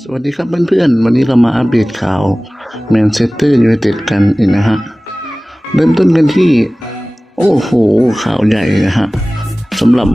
สวัสดีครับเพื่อนๆ วันนี้เรามาอัปเดตข่าวแมนเชสเตอร์ยูไนเต็ดกันอีกนะฮะ เริ่มต้นกันที่ โอ้โห ข่าวใหญ่นะฮะสำหรับ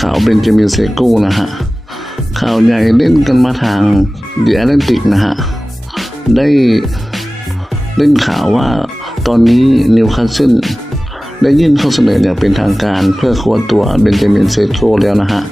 ข่าวเบนจามินเซโก้นะฮะ ข่าวใหญ่เล่นกันมาทางเดียแลนติกนะฮะ ได้เล่นข่าวว่าตอนนี้นิวคาสเซิลได้ยื่นข้อเสนออย่างเป็นทางการเพื่อคว้าตัวเบนจามินเซโก้แล้วนะฮะ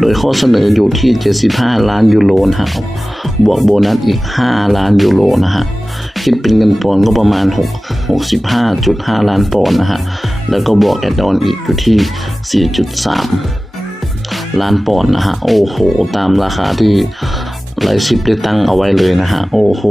โดยข้อเสนออยู่ที่ 75 ล้านยูโรนะฮะ บวกโบนัสอีก 5 ล้านยูโรนะฮะ คิดเป็นเงินปอนด์ก็ประมาณ 6 65.5 ล้านปอนด์นะฮะ แล้วก็บวกแอดออนอีกอยู่ที่ 4.3 ล้านปอนด์นะฮะ โอ้โห ตามราคาที่ ไลซิปได้ตั้งเอาไว้เลยนะฮะ โอ้โห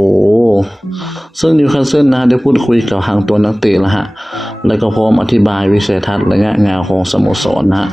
ซึ่งนิวคาสเซิลนะได้พูดคุยกับทางตัวนักเตะแล้วฮะ แล้วก็พร้อมอธิบายวิสัยทัศน์ระยะงาของสโมสรนะฮะ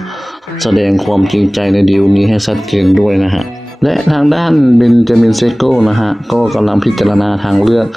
แสดงความจริงใจในดีลนี้ให้ชัดเจนด้วยนะฮะ และทางด้านเบนจามินเซโก้นะฮะ ก็กำลังพิจารณาทางเลือก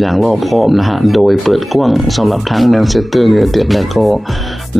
อย่างรอบคอบนะฮะ โดยเปิดกว้างสำหรับทั้งแมนเชสเตอร์ยูไนเต็ดและก็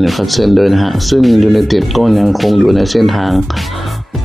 นิวคาสเซิลด้วยนะฮะ ซึ่งยูไนเต็ดก็ยังคงอยู่ในเส้นทาง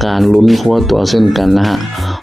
การลุ้นคว้าตัวเส้นกันนะฮะ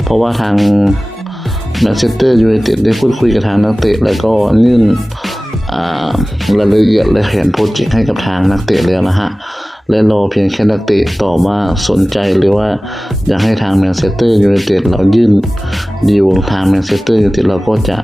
เพราะว่าทางแมนเชสเตอร์ยูไนเต็ดได้พูดคุยกับทางนักเตะ แล้วก็ยื่นรายละเอียดและแผนโปรเจกต์ให้กับทางนักเตะแล้วนะฮะและรอเพียงแค่นักเตะตอบว่าสนใจหรือว่าอยากให้ทางแมนเชสเตอร์ยูไนเต็ดเรายื่นดีลทางแมนเชสเตอร์ยูไนเต็ดเราก็จะ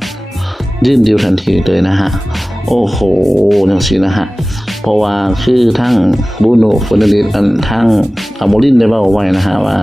ยื่นดีลทันทีเลยนะฮะ โอ้โหนังสีนะฮะ เพราะว่าคือทั้งบูโน่ฟอร์นเดสอันทั้งอาโมลินได้เล่าไว้นะฮะว่า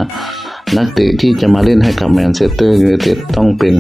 นักเตะที่จะมาเล่นให้กับแมนเชสเตอร์ยูไนเต็ดต้องเป็น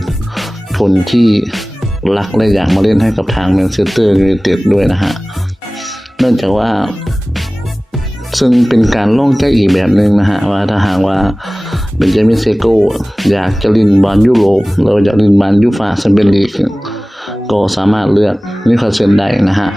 คนที่รักและอยากมาเล่นให้กับทางแมนเชสเตอร์ยูไนเต็ดด้วยนะฮะเนื่องจากว่า ซึ่งเป็นการล่องใจอีกแบบหนึ่งนะฮะว่าถ้าหากว่าเบนจามินเซโกอยากจะลินบอลยุโรปเราอยากลินบอลยูฟาแชมเปนลีกก็สามารถเลือกนิคาเซิลได้นะฮะ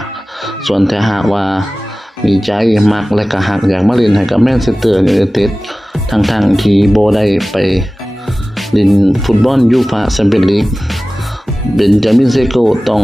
ส่วนถ้าหากว่ามีใจมักและก็หักอยากมาเล่นให้กับแมนเชสเตอร์ยูไนเต็ด ทั้งๆที่โบได้ไปลินฟุตบอลยูฟาแชมเปี้ยนลีกเบนจามินเซโกต้อง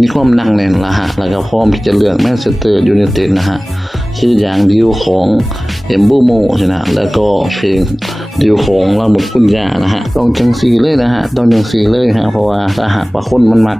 มีความนั่งแน่นละฮะ แล้วก็พร้อมที่จะเลือกแมนเชสเตอร์ยูไนเต็ดนะฮะคืออย่างดิวของเอมบูโมชนะ แล้วก็เพลงดิวของลาหมดคุณยานะฮะ ต้องจังสีเลยนะฮะ ต้องจังสีเลยฮะ เพราะว่าถ้าหากว่าคนมันมัก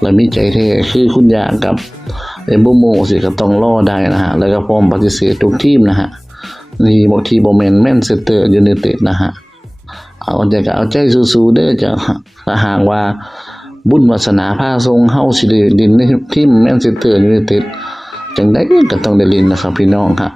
และมีใจเท่คือคุณยากับเอมบูโมสิก็ต้องรอได้นะฮะ แล้วก็พร้อมปฏิเสธทุกทีมนะฮะ นี่บางทีโบแมนแมนเชสเตอร์ยูไนเต็ดนะฮะ เอาใจก็เอาใจสู้ๆเด้อจะถ้าหากว่าบุญวาสนาพาทรงเฮาสิได้ดินในทีมแมนเชสเตอร์ยูไนเต็ดจังได๋ก็ต้องได้ลินนะครับพี่น้องครับ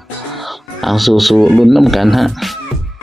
เอาสู้ๆลุ้นน้ำกันฮะ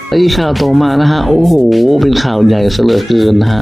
ไอ้ข่าวต่อมานะฮะ โอ้โห เป็นข่าวใหญ่เหลือเกินนะฮะ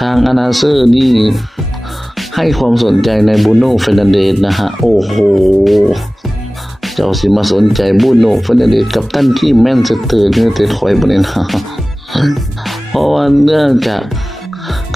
ทางอนาเซอร์นี่ให้ความสนใจในบูโน่เฟรนันเดสนะฮะ โอ้โห เจ้าสิมาสนใจบูโน่เฟรนันเดกับตันที่แมนสเตอร์ยูไนเต็ดคอยบ่เนี่ยนะเพราะว่าเนื่องจาก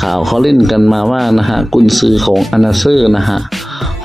ข่าวเขาเล่นกันมาว่านะฮะกุนซือของอานาเซอร์นะฮะ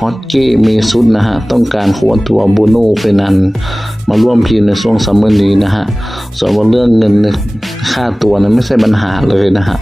ฮอตเก้เมซุดนะฮะต้องการขวนตัวบูโน่เฟนันมาร่วมทีมในช่วงซัมเมอร์นี้นะฮะส่วนว่าเรื่องเงินค่าตัวนั้นไม่ใช่ปัญหาเลยนะฮะ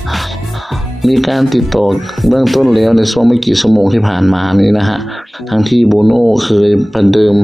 มีการติดต่อเบื้องต้นแล้วในช่วงไม่กี่ชั่วโมงที่ผ่านมานี้นะฮะทั้งที่บูโน่เคยประเดิม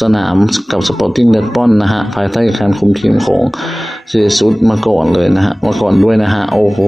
สนามกับสปอร์ติ้งเลดปอนนะฮะ ภายใต้การคุมทีมของเซซุสมาก่อนเลยนะฮะ มาก่อนด้วยนะฮะ โอ้โห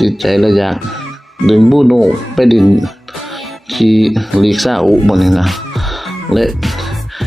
ติดใจและยากดึงบูโนไปดินที่ลีกซาอุบนนี้นะ และ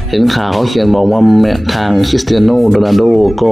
เห็นข่าวเขาเขียนบอกว่าแมทางคริสเตียโนโรนัลโดก็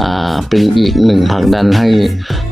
อ่าเป็นอีกหนึ่งผลักดันให้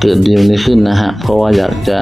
เกิดดีลนี้ขึ้นนะฮะ เพราะว่าอยากจะ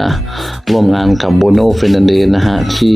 ร่วมงานกับโบโนเฟรนันเดสนะฮะ ที่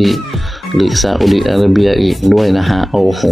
ลีกซาอุดิอาระเบียอีกด้วยนะฮะ โอ้โห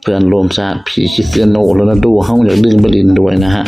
เพื่อนรวมชาติผีคริสเตียโนโรนัลโดเขาอยากดึงไปลินด้วยนะฮะ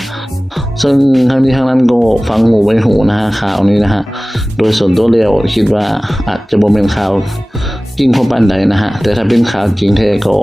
ซึ่งทั้งนี้ทั้งนั้นก็ฟังหูไว้หูนะฮะข่าวนี้นะฮะ โดยส่วนตัวเรียวคิดว่าอาจจะบ่เป็นข่าวจริงพอปานใดนะฮะ แต่ถ้าเป็นข่าวจริงแท้ก็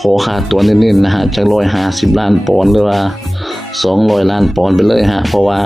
ขอค่าตัวเน้นๆนะฮะจากร้อยห้าสิบล้านปอนด์หรือว่าสองร้อยล้านปอนด์ไปเลยฮะ เพราะว่า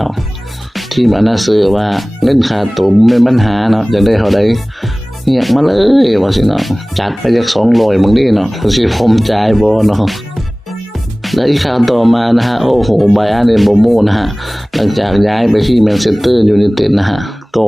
ที่มานาเซอร์ว่าเล่นค่าตัวไม่ปัญหาเนาะอยากได้เท่าใด เงียกมาเลยว่าสิเนาะจัดไปจากสองร้อยบางทีเนาะสิผมจ่ายบ่เนาะและอีกข่าวต่อมานะฮะ โอ้โหไบอาร์เนโบโมนะฮะ หลังจากย้ายไปที่แมนเชสเตอร์ยูไนเต็ดนะฮะ ก็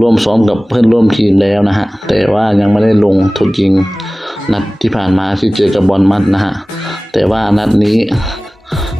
ร่วมซ้อมกับเพื่อนร่วมทีมแล้วนะฮะ แต่ว่ายังไม่ได้ลงทุนจริงนัดที่ผ่านมาที่เจอกับบอลมัดนะฮะ แต่ว่านัดนี้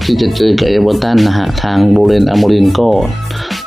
ที่จะเจอกับเอเวอร์ตันนะฮะ ทางโบเรนอโมรินก็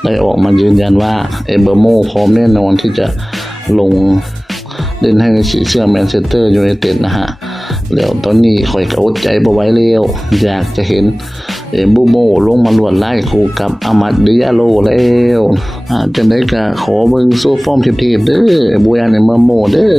ได้ออกมายืนยันว่าเอเบอร์โมพร้อมแน่นอนที่จะ ลงเล่นให้สีเสื้อแมนเชสเตอร์ยูไนเต็ดนะฮะแล้วตอนนี้ข่อยก็อดใจบ่ไว้แล้ว อยากจะเห็นเอบูโมลงมาลวนไล่คู่กับอามัดดิยาโลแล้วอ่าจังได้ก็ขอเบิงโซฟอร์มเทพๆเด้อบูยานในเมอร์โมเด้อ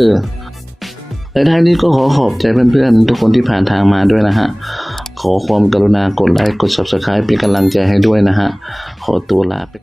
และท้ายนี้ก็ขอขอบใจเพื่อนๆ ทุกคนที่ผ่านทางมาด้วยนะฮะ ขอความกรุณากดไลค์กด Subscribe เป็นกำลังใจให้ด้วยนะฮะ ขอตัวลาไป